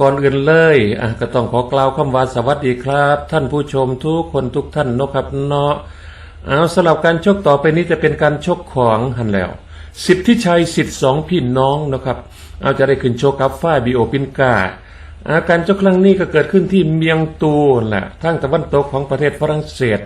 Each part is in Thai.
ก่อนอื่นเลยอะก็ต้องขอกล่าวคำว่าสวัสดีครับ ท่านผู้ชมทุกคนทุกท่านนะครับเนาะเอาสำหรับการชกต่อไปนี้จะเป็นการชกของหันแล้วสิทธิชัยสิทธิสองพี่น้องนะครับ เอาจะได้ขึ้นชกกับฝ้ายบีโอปินกาอาการชกครั้งนี้ก็เกิดขึ้นที่เมียงตูนแหละทางตะวันตกของประเทศฝรั่งเศส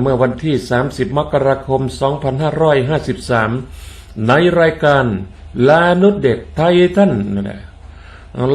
เมื่อวันที่ 30 มกราคม 2553 ในรายการลานุดเด็ดไททันนั่นแหละ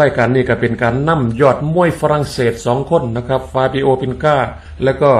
รายการนี้ก็เป็นการนำยอดมวยฝรั่งเศสสองคนนะครับฟาบิโอปินกาและก็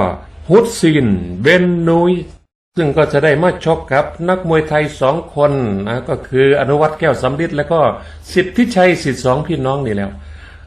ฮุดซินเบนนุยซึ่งก็จะได้มาชกกับ นักมวยไทยสองคนนะก็คืออนุวัตแก้วสำลิดและก็สิทธิชัยสิทธิสองพี่น้องนี่แล้ว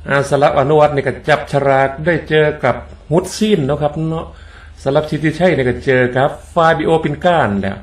อาสลับอนุวัตนี่ก็จับฉลากได้เจอกับฮุดซินนะครับเนาะสลับสิทธิชัยนี่ก็เจอกับฟาบิโอปินกาแล้ว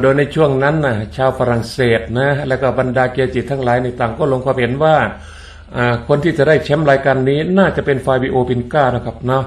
โดยในช่วงนั้นนะชาวฝรั่งเศสนะแล้วก็บรรดาเกียรติทั้งหลายในต่างก็ลงความเห็นว่าคนที่จะได้แชมป์รายการนี้น่าจะเป็นฟาบิโอปินก้านะครับเนาะ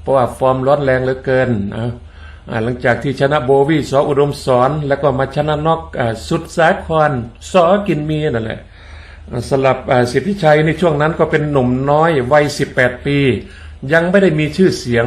เพราะว่าฟอร์มร้อนแรงเหลือเกินอ่าอ่าหลังจากที่ชนะโบวี่สออุดมสอนแล้วก็มาชนะนอกอสุดสาครสอกินมีนั่นแหละสลับสิทธิชัยในช่วงนั้นก็เป็นหนุ่มน้อยวัย 18 ปี ยังไม่ได้มีชื่อเสียง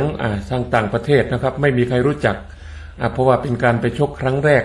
ทางต่างประเทศนะครับ ไม่มีใครรู้จัก เพราะว่าเป็นการไปชกครั้งแรก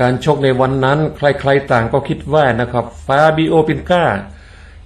การชกในวันนั้นใครๆต่างก็คิดว่านะครับฟาบิโอปินกา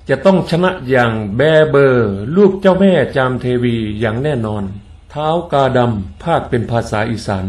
จะต้องชนะอย่างแบเบอร์ ลูกเจ้าแม่จามเทวีอย่างแน่นอน เท้ากาดำภาคเป็นภาษาอีสาน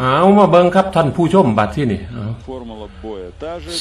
เอามาเบิงครับท่านผู้ชมบัดที่นี่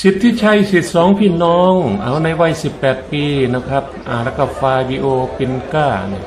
สิทธิชัยสิทธิสองพี่น้อง เอาในวัย 18 ปีนะครับแล้วก็ฟาบิโอปินกาเนี่ย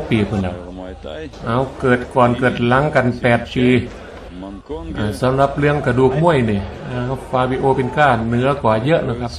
26 ปีคนแล้ว เอาเกิดก่อนเกิดหลังกันแปดปีสำหรับเรื่องกระดูกมวยนี่ฟาบิโอเป็นก้านเนื้อกว่าเยอะนะครับ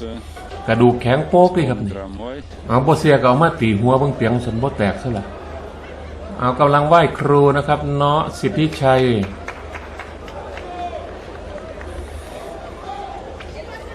กระดูกแข็งโป๊กเลยครับนี่เอาโบเซียก็เอามาตีหัวเบิ่งเปียงสนโบแตกซะละเอากำลังไหว้ครูนะครับ เนาะสิทธิชัย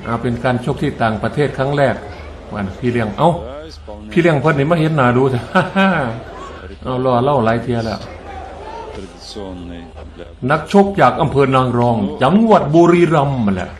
เอาเป็นการชกที่ต่างประเทศครั้งแรกวันพี่เลี้ยงเอ้าพี่เลี้ยงเพิ่นนี่มาเห็นหน้าดูจ้ะ เราเล่าหลายเทียแล้ว นักชกจากอำเภอนางรอง จังหวัดบุรีรัมย์มาแหละ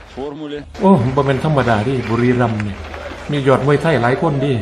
โอ้บ่เป็นธรรมดาดิบุรีรัมย์นี่มียอดมวยไทยหลายคนดิ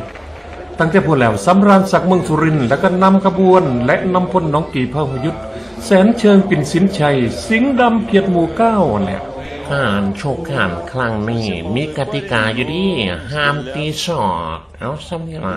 ตั้งแต่พูดแล้วสำราญศักดิ์เมืองสุรินแล้วก็นำขบวน และนำพลน้องกีพหยุทธแสนเชิงปิ่นสินชัย สิงห์ดำเกียรติหมู่เก้าเนี่ยห่านโชคห่านครั้งนี้มีกติกาอยู่ดิห้ามตีสอดเอาซ้ำนี่ละ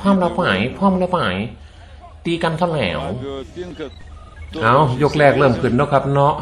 พร้อมละไปพร้อมละไป ตีกันเท่าแล้วเอายกแรกเริ่มขึ้นแล้วครับเนาะ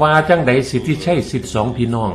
ว่าจังไดสิทธิใช่สิทธิสองพี่น้อง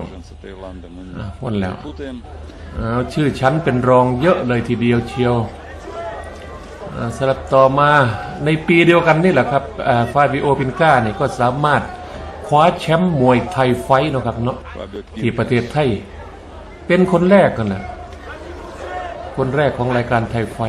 วันแล้วเอาชื่อชั้นเป็นรองเยอะเลยทีเดียวเชียวสำหรับต่อมาในปีเดียวกันนี่แหละครับฟาบิโอปินก้าเนี่ยก็สามารถคว้าแชมป์มวยไทยไฟนะครับเนาะที่ประเทศไทย เป็นคนแรกกันนะคนแรกของรายการไทยไฟ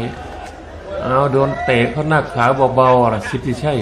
เอาโดนเตะเขาหน้าขาเบาๆนะสิทธิชัย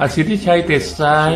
อาสิทธิชัยเตะซ้าย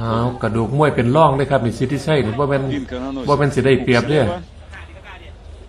เอากระดูกมวยเป็นร่องเลยครับนี่สิทธิชัยหรือว่าเป็นว่าเป็นสิได้เปรียบเนี่ย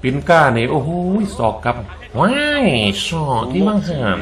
ปินก้าเนี่ยโอ้โหสอกกับว้ายสอกที่มั่งหัน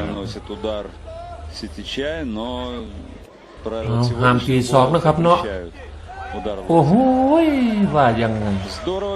ห้ามทีศอกนะครับเนาะโอ้โหว่ายัง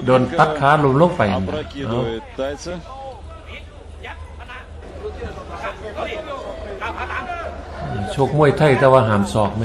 โดนตัดขาลงลงไปเนาะ ชคมวยไทยแต่ว่าห้ามศอกไหม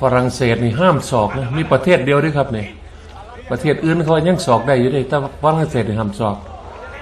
ฝรั่งเศสนี่ห้ามศอกนะมีประเทศเดียวด้วยครับเนี่ยประเทศอื่นเขายังศอกได้อยู่เลยแต่ฝรั่งเศสนี่ห้ามศอก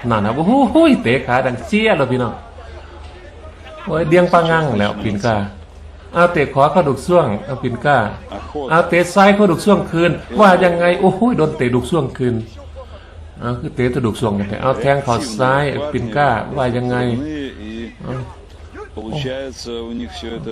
นั่นนะโอ้โหเตะขาดังเจี๊ยแล้วพี่น้องโอ้ยเดียงปางังแล้วปินกาเอาเตะขวาเข้าดุกซ่วงเอาปินกาเอาเตะซ้ายเขาดุกช่วงคืน ว่ายังไงโอ้โหโดนเตะดุกช่วงคืนเอาคือเตะตะดุกช่วงกันแต่เอาแทงเขอซ้ายปินกาว่ายังไง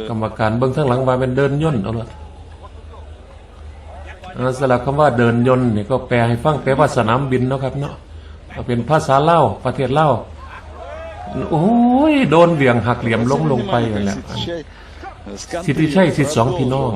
กรรมการเบื้องทั้งหลังมาเป็นเดินย่นเอาละสำหรับคำว่าเดินยนต์นี่ก็แปลให้ฟังแปลว่าสนามบินนะครับเนาะเป็นภาษาเล่าประเทศเล่าโอ้ยโดนเบี่ยงหักเหลี่ยมล้มลงไปอย่างนี้สิทธิชัยสิทธิสองพี่น้อง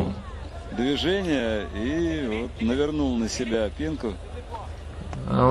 เอา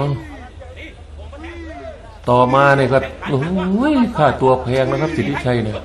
ต่อมาเนี่ยก็โอ้ยค่าตัวแพงนะครับ สิทธิชัยเนี่ย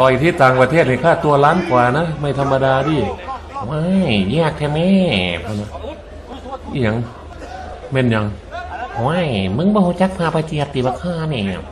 ต่อยที่ต่างประเทศเนี่ยค่าตัวล้านกว่านะ ไม่ธรรมดาดิไม่แยกแท้แม่นะอีหยังเม่นยังไม่มึงบ่หูจักพาประเจียดติบักข้าเนี่ย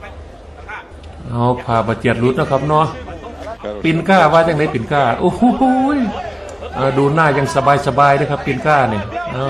เอาพาประเจียดรุดนะครับเนาะปินก้าว่าจังไรปินก้าโอ้โหดูหน้ายังสบายสบายนะครับปินก้าเนี่ยเอา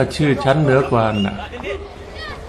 าชื่อชั้นเหนือกว่าน่ะ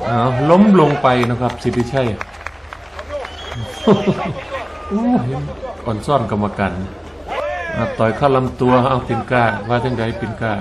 เอล้มลงไปนะครับ สิทธิชัยอู้เห็นอ่อนซ่อนกรรมการต่อยเข้าลำตัวเอาปินกาว่าทั้งใดปินกา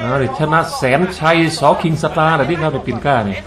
อาดิชนะแสนชัยสอคิงสตาร์แต่ที่เขาไปปินก้าเนี่ย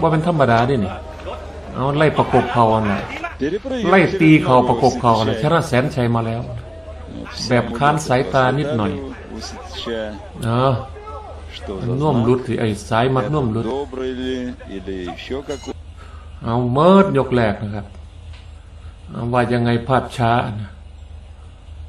ว่าเป็นธรรมดาดิเนี่ยเอาไล่ประกบเขาอันน่ะไล่ตีเขาประกบเขาน่ะชนะแสนชัยมาแล้ว แบบค้านสายตานิดหน่อย у Ситча. เนาะ Что มัน за น่วม знак? รุดสิไอ้สายมัดน่วม Это รุด добрый ли или еще какой? เอาเมิดยกแรกนะครับเอาว่ายังไงภาพช้านะ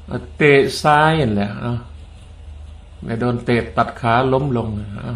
เอาเตะซ้ายนั่นแหละเอาไม่โดนเตะตัดขาล้มลงนะเอา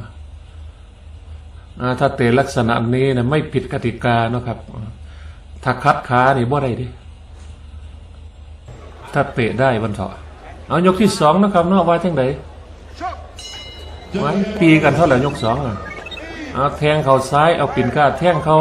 อ่าถ้าเตะลักษณะนี้นะไม่ผิดกติกาเนอะครับ ถ้าคัดขานี่บ่ได้ดิ ถ้าเตะได้วันเถาะ เอายกที่สองนะครับนอไว้ทั้งไดไว้ตีกันเท่าไหร่ยกสองอะเอาแทงเข่าซ้ายเอาปิ่นก้าแทงเขา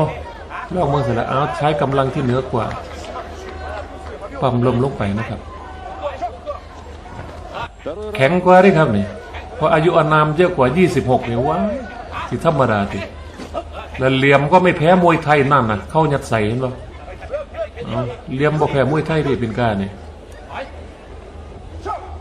ลอกมือเสร็จแล้วเอาใช้กำลังที่เหนือกว่าปั่มลมลงไปนะครับ แข็งกว่าด้ครับนี่เพราะอายุอานามเยอะกว่า 26เนี่ยว้าสิธรรมดาจิและเหลี่ยมก็ไม่แพ้มวยไทยนั่นนะเข้ายัดใส่เห็นปะเหลี่ยมบ่แพ้มวยไทยดิปิ่นกาเนี่ย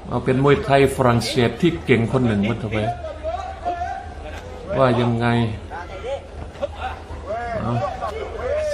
เอาเป็นมวยไทยฝรั่งเศสที่เก่งคนหนึ่งวัตเวว่ายังไง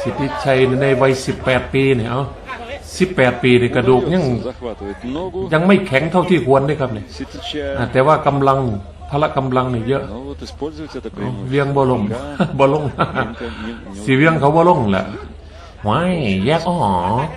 สิทธิชัยในวัย 18 ปีเนี่ยเอา18 ปีเนี่กระดูกยังยังไม่แข็งเท่าที่ควรด้วยครับเนี่ยแต่ว่ากำลังพละกำลังเนี่ยเยอะเวียงบอลงบอลงสีเวียงเขาบอลงแหละว้าแยกอ๋อ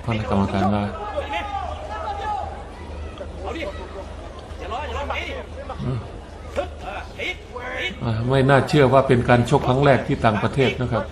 พนักกรรมการว่า ไม่น่าเชื่อว่าเป็นการชกครั้งแรกที่ต่างประเทศนะครับ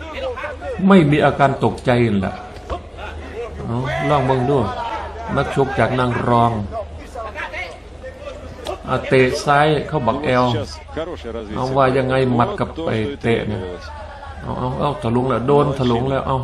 ไม่มีอาการตกใจนล่ะลองมองด้วยนักชกจากนางรองเตะซ้ายเขาบักแอลเอาว่ายังไงหมัดกับไปเตะเนี่ยเอาเอาเอาถลุงแล้วโดนถลุงแล้วเอา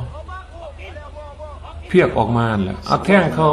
เพียกออกมาแล้วเอาแท่งเขา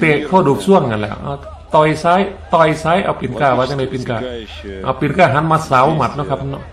เตะเข้าดูกส่วงกันแหละเอาต่อยซ้ายต่อยซ้ายเอาปินกาไว่าจังไรปินกาเอาปินกาหันมาสาวหมัดนะครับเนาะ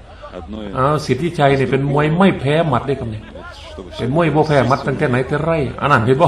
เอาสิทธิชัยเนี่เป็นมวยไม่แพ้หมัดได้คำนี้เป็นมวยโบแพ้หมัดตั้งแต่ไหนแต่ไรอันนั้นเห็นบ่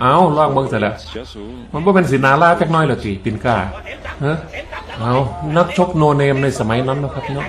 เอาลองเบิ้งเสร็จแล้วมันก็เป็นสินาล่าจักน้อยหรอจีปินกาเอานักชกโนเนมในสมัยนั้นนะครับเนาะ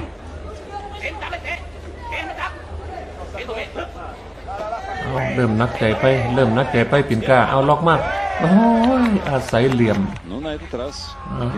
ริ่มนักใจไป เริ่มนักใจไปปิ่นกาเอาล็อกมากโอ้ยอาศัยเหลี่ยม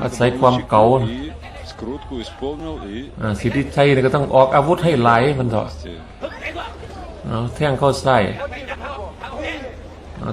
อาศัยความเก่าสิทธิชัยก็ต้องออกอาวุธให้ไหลมันเถอะแท่งเข้าใส่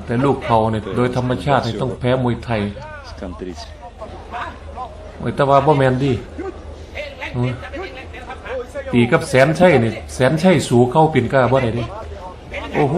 แต่ลูกเขาเนี่ยโดยธรรมชาติต้องแพ้มวยไทยมวยตะวันบ่แมนดีตีกับแสนใช่เนี่ยแสนชัยสูเข้าปิ่นกาบ่ได้ดิโอ้โห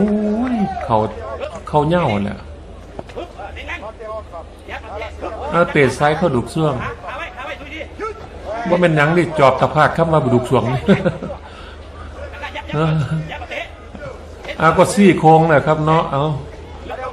เขาเขาเหย้าแหละเอาเตะซ้ายเข้าดุกซ่วงว่าเป็นหยังนี่จอบตะภาคข้ามาบุดุกสวงนี่อาก็ซี่โครงนะครับเนาะเอา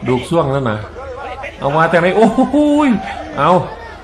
ดูกซ่วงแล้วนะเอามาแต่ไหนโอ้ยเอา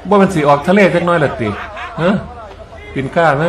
ว่ามันสีออกทะเลจักน้อยละติฮะปินกล้าไหม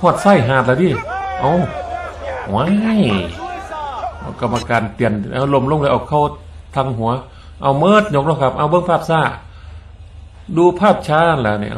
หอดไส้หาดแล้วดิเอาว้าย กรรมการเตียนแล้วลมลงเลยเอาเข้าทางหัว เอาเมิดยกแล้วครับ เอาเบื้องภาพซ่า ดูภาพช้าแล้วเนี่ย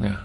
เนี่ย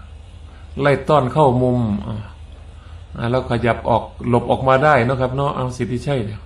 ไล่ต้อนเข้ามุมอ่าแล้วขยับออกหลบออกมาได้นะครับเนาะเอาสิทธิชัยเนี่ย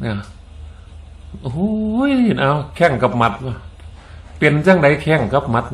เนี่ยโอ้ยเอาแข้งกับมัดเป็นจังไดแข้งกับมัด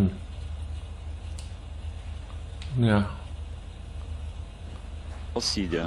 เนี่ย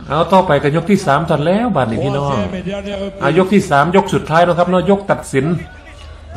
เอาต่อไปกันยกที่สามทันแล้วบาดนี้พี่น้อง Troisième et dernière reprise. อายกที่สามยกสุดท้ายแล้วครับเนาะยกตัดสิน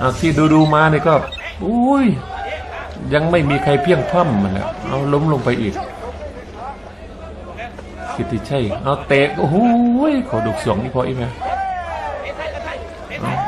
อ่าที่ดูดูๆมาเนี่ยก็อุ้ยยังไม่มีใครเพียงพร่ำมันแล้วเอาล้มลงไปอีกกิตติชัยเอาเตะโอ้โหเขาดุกสวงนี่พออีกไหม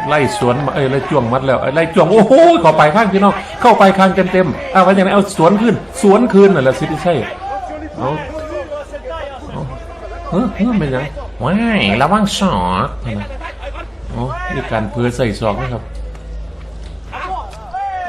ไล่สวนมาเอ้ยไล่จ้วงมัดแล้วเอ้ยไล่จ้วงโอ้โหเข้าไปข้างพี่น้องเข้าไปข้างเต็มเต็มๆเอาไว้ยังไงเอาสวนขึ้น สวนคืนน่ะแหละสิที่ใช่เอาเอา เฮ้ยเฮ้ยเป็นไงว้ายระวังศอกนะอ๋อนี่การเพื่อใส่ศอกนะครับ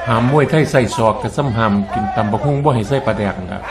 หามมวยไทยใส่ศอกกับซ้ำหามกินตำบะฮุ่งบ่ให้ใส่ปลาแดกนะ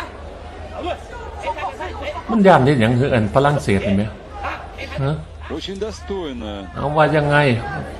มันย่านได้อย่างเฮือนฝรั่งเศสเห็นไหมฮะเอาว่ายังไง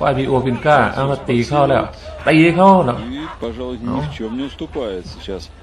ว่าพีโอปินก้าเอามาตีเข้าแล้วตีเข้าแล้ว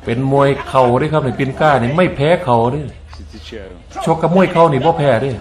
เป็นมวยเข่าด้วยครับในปินก้านี่ไม่แพ้เข่าด้วย ชกกับมวยเขานี่บ่แพ้ด้วย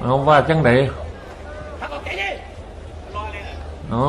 เอาว่าจังไดเอา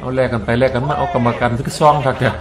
เอาแลกกันไปแลกกันมาเอากรรมการทึกซองทักเถอะ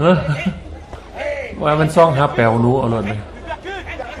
เฮ้ยว่ามันซองหาแปลวนูเอาเลย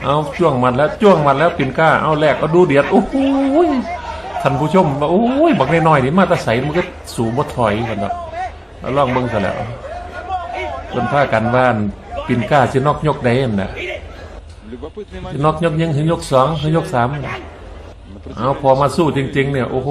เอาจ้วงมันแล้วจ้วงมันแล้วปินก้าเอาแลกเอาดูเดียดโอ้โหยท่านผู้ชมว่าโอ้ยบักน้อยๆนี่มาตะใสมันก็สูงบ่ถอยกันเนาะแล้วลองเบิ่งซะแล้วจนพากันว่าน ปินก้าจะนอกยกได้เอ็นะจะนอกยกยังถึงยกสองถึงยกสามเอาพอมาสู้จริง ๆ เนี่ย โอ้โห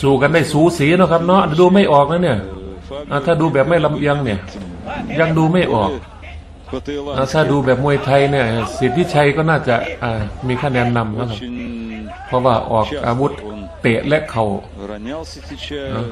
สู้กันได้สูสีนะครับเนาะดูไม่ออกนะเนี่ยถ้าดูแบบไม่ลำเอียงเนี่ย ยังดูไม่ออกถ้าดูแบบมวยไทยเนี่ยสิทธิชัยก็น่าจะมีคะแนนนำนะครับเพราะว่าออกอาวุธเตะและเขา่า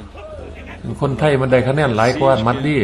คนไทยมันได้คะแนนหลายกว่ามัดดี้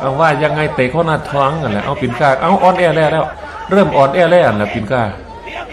เอาว่ายังไงเตะเขาหน้าท้องกันแหละเอาปินกาเอาอ่อนแอแล้วเริ่มอ่อนแอแล้วแหละปินกา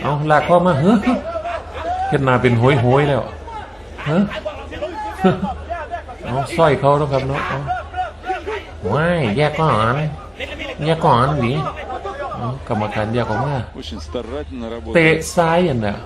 เอาลากข้อมาเฮ้เห็นนาเป็นห้อยห้อยแล้วเฮ้ยเอาสร้อยเขาแล้วครับเนาะว้ายแยกก่อนแยกก่อนดิกรรมการแยกออกมาเตะซ้ายอันเนี้ย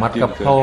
มัดกับเขา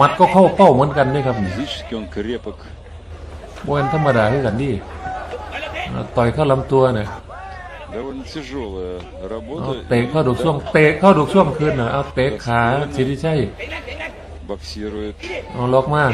มัดก็เข้าเป้าเหมือนกันด้วยครับบวนธรรมดาด้วกันดิ ต่อยเข้าลำตัวเนี่ย Довольно тяжелая เอา работа. เตะเข้าดูกช่วงเตะเข้าดูกช่วงคืนนะเอาเตะขาสิริชัย Боксирует เอาล็อกมา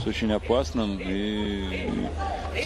с очень опасным и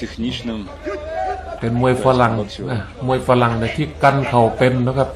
техничным เป็นมวยฝรั่งนะมวยฝรั่งเนี่ยที่กันเข่าเป็นนะครับ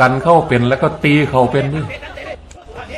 กันเข้าเป็นแล้วก็ตีเข่าเป็นนี่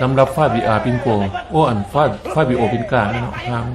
สำหรับฟาบิอาปินโกโอ้อันฟาฟาบิโอปินกาเนาะครับ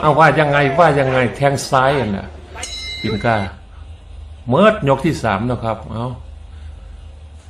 เอาว่ายังไงว่ายังไงแทงซ้ายอันน่ะปินกาเมิดยกที่สามนะครับ เอา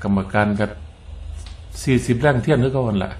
กรรมการกับสี่สิบแรงเทียนนึกเขาวันละ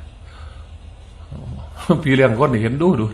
พี่เลี้ยงคนนี่เห็นดูดู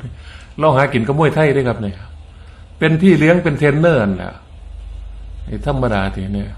เราหากินกับมวยไทยได้ครับเนี่ยเป็นพี่เลี้ยงเป็นเทรนเนอร์นั่นแหละไอ้ธรรมดาทีเนี่ย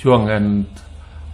ช่วงอัน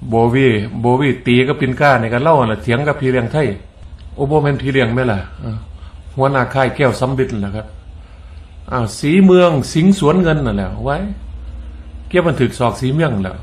โบวีโบวีตีก็ปินก้าเนี่ยกันเล่าอันละเถียงกับพี่เลี้ยงไทย โอโบแมนพี่เลี้ยงไหมล่ะหัวหน้าค่ายแก้วซ้ำบิดนั่ะครับอ้าวสีเมืองสิงสวนเงินนั่นแหละไว้ เก็บมันถึกศอกสีเมืองแล้ว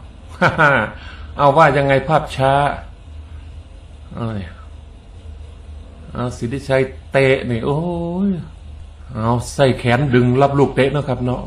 เอาว่ายังไงภาพช้าเอาเนี่ยเอาสิทธิชัยเตะนี่โอ้ยเอาใส่แขนดึงรับลูกเตะเนาะครับ เนาะ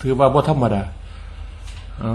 ถือว่าบ่ธรรมดาเอา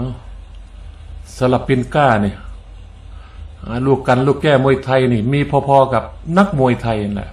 สลับปินก้าเนี่ย ลูกกันลูกแก้มวยไทยนี่ มีพอๆกับนักมวยไทยนั่นแหละ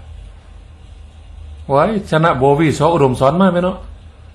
ไว้ชนะโบวีสออุดมสอนมาไหมเนาะ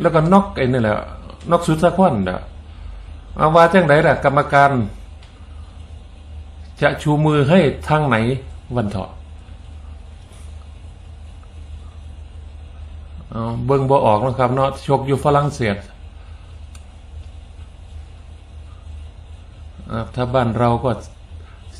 แล้วก็น็อกไอ้นี่แหละน็อกสุดสะควันน่ะเอาว่าจังไดล่ะ กรรมการ จะชูมือให้ทางไหนวันเถาะเบิ่งบ่ออกนะครับเนาะชกอยู่ฝรั่งเศสถ้าบ้านเราก็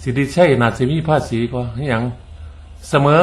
สิริชัยนาสิมีภาษีก็อย่างเสมอ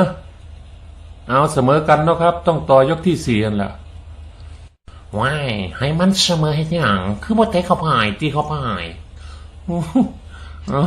เอาเสมอกันเนาะครับ ต้องต่อยกที่สี่นั่นแหละว้ายให้มันเสมอให้อย่าง คือบ่เตะเข้าไปตีเข้าไปเอา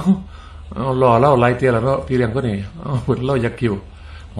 เอารอเล่าไรเตียแล้วเนาะพี่เลี้ยงก็นี่เอาหุ่นเล่ายักคิว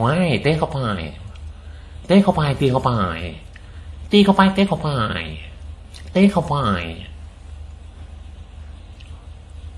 ว้ายเตะเข้าไปเตะเข้าไปตีเข้าไปตีเข้าไปเตะเข้าไปเตะเข้าไป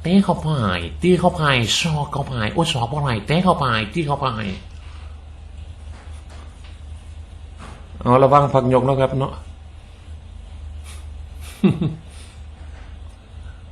เตะเข้าไป ตีเข้าไปซอกเข้าไปโอ้ยซอกบ่ไรเตะเข้าไปตีเข้าไปเอาระวังพักยกนะครับเนาะ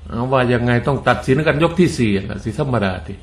เอาว่ายังไงต้องตัดสินกันยกที่สี่สิธรรมดาที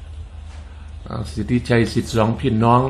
สิทธิชัยสิทธิสองพี่น้อง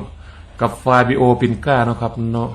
กับฟาบิโอปินก้าเนาะครับเนาะ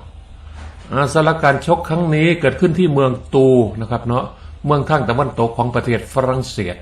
อาสารการชกครั้งนี้เกิดขึ้นที่เมืองตูนะครับเนาะเมืองทางตะวันตกของประเทศฝรั่งเศส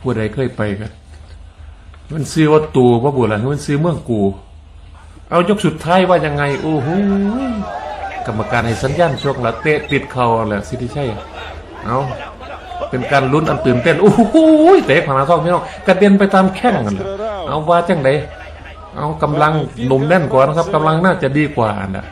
ผู้ใดเคยไปกันมันซื้อว่าตูพระบุหลังมันซื้อเมืองกู เอายกสุดท้ายว่ายังไง โอ้โหกรรมการให้สัญญาณชกละเตะติดเขาแหละสิที่ใช่เอาเป็นการลุ้นอันตื่นเต้นโอ้โหเตะผ่านท้องพี่น้องกระเด็นไปตามแข้งกันเอาว่าจังไดเอากำลังหนุ่มแน่นกว่านะครับกำลังน่าจะดีกว่านะ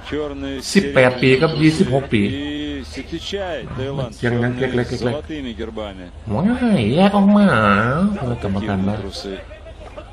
18 ปีกับ 26 ปี ยังนั้นเล็กๆเล็กๆว้ายแยกออกมาเลยกรรมการนะ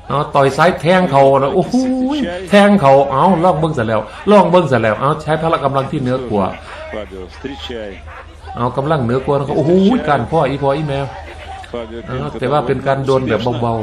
เอาต่อยซ้ายแทงเขานะโอ้โหแทงเขาเอาล่องเบิ้งเสร็จแล้วล่องเบิ้งเสร็จแล้วเอาใช้พละกำลังที่เนื้อกว่าเอากำลังเนื้อกว่าโอ้โหการพ่ออีพ่ออีแมวแต่ว่าเป็นการโดนแบบเบา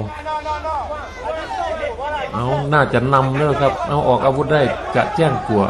ๆเอาน่าจะนำแล้วครับ เอาออกอาวุธได้จะแจ้งกว่า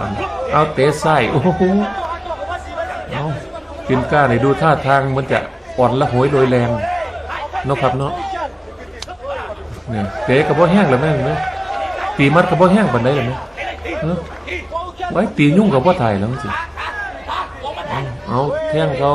เอาเตะไส้โอ้โห ปินก้าเนี่ยดูท่าทางมันจะอ่อนละโหยโดยแรงเนาะครับเนาะเนี่ยเตะกับพ่อแห้งเลยแม่เห็นไหมตีมัดกับพ่อแห้งปันได้เลยไหมเออไว้ตียุ่งกับพ่อไทยแล้วสิเอาแท่งเขา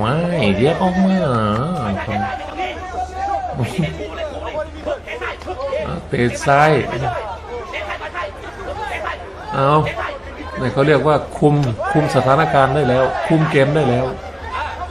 ว้ายแยกออกมาเอาเตะซ้ายเอา เนี่ยเขาเรียกว่าคุมคุมสถานการณ์ได้แล้ว คุมเกมได้แล้ว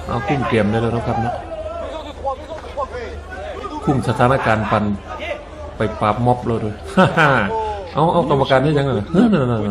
เอาคุมเกมได้แล้วนะครับนะคุมสถานการณ์ปันไปปราบม็อบเราด้วยเอาเอากรรมการได้ยังไงเฮ้ยนนนนนั่น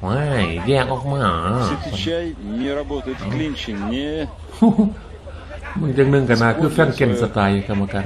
ไม่แยกออกมามึงจังนึงกันนะคือแฟนเกนสไตล์กรรมการ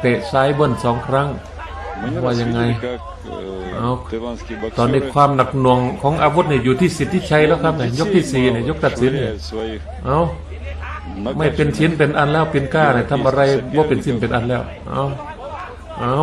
เตะซ้ายบนสองครั้ง ว่ายังไงเอาตอนนี้ความหนักหน่วงของอาวุธเนี่ยอยู่ที่สิทธิชัยแล้วครับเนี่ยยกที่สี่เนี่ยยกตัดสินเนี่ยเอาไม่เป็นชิ้นเป็นอันแล้วเป็นก้าเนี่ยทำอะไรว่าเป็นชิ้นเป็นอันแล้วเอาเอา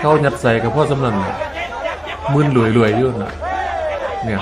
เข้ายัดใส่กับพ่อสำนันมึนรวยรวยยุ่นเนี่ย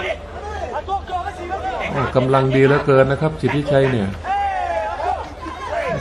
กำลังดีแล้วเกินนะครับสิทธิชัยเนี่ย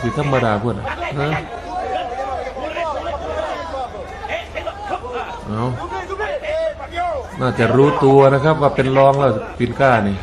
สิทธิธรรมดาพวกนะ เอาน่าจะรู้ตัวนะครับ ว่าเป็นรองแล้วปินก้านี่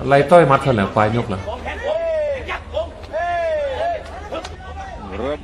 อะไรต้อยมัดเท่าไหร่ยยกเหรอ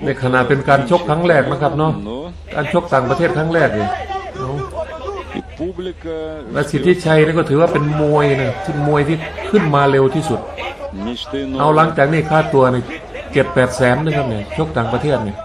ในขณะเป็นการชกครั้งแรกนะครับเนาะการชกต่างประเทศครั้งแรกเลยและสิทธิชัยนี่ก็ถือว่าเป็นมวยนะที่มวยที่ขึ้นมาเร็วที่สุด เอาหลังจากนี้ค่าตัวนี่ เจ็ดแปดแสนนะครับเนี่ยชกต่างประเทศเนี่ย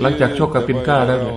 หลังจากชกกับปินก้าแล้วเนี่ย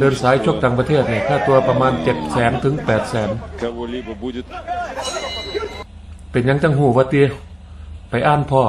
เดินสายชกต่างประเทศเนี่ยค่าตัวประมาณเจ็ดแสนถึงแปดแสนเป็นยังจังหูวะเตียไปอ่านพ่อ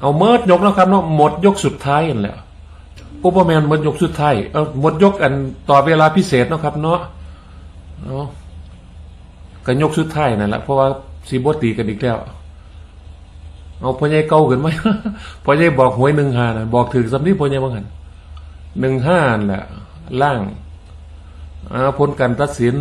เอาเมิดยกแล้วครับเนาะหมดยกสุดท้ายกันแล้วอุปแมนหมดยกสุดท้ายเออหมดยกอันต่อเวลาพิเศษนะครับ เนาะเนาะกันยกสุดท้ายนั่นแหละเพราะว่าซีบอตีกันอีกแล้ว เอาพ่อใหญ่เก่าขึ้นไหมพ่อใหญ่บอกหวยหนึ่งห้านะบอกถึงสำนีพ่อใหญ่บ้างหันหนึ่งห้าแหละล่างอาพ้นการตัดสิน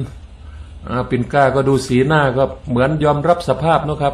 อาปินก้าก็ดูสีหน้าก็เหมือนยอมรับสภาพนะครับ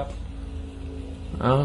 เอา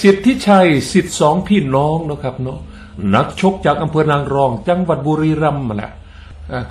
สิทธิชัยสิทธิสองพี่น้องนะครับเนาะนักชกจากอำเภอนางรอง จังหวัดบุรีรัมย์มาแหละ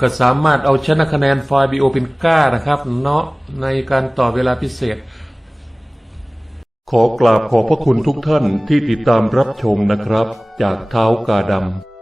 ก็สามารถเอาชนะคะแนนฟาบิโอปินก้านะครับ เนาะในการต่อเวลาพิเศษ ขอกราบขอบพระคุณทุกท่านที่ติดตามรับชมนะครับ จากเท้ากาดำ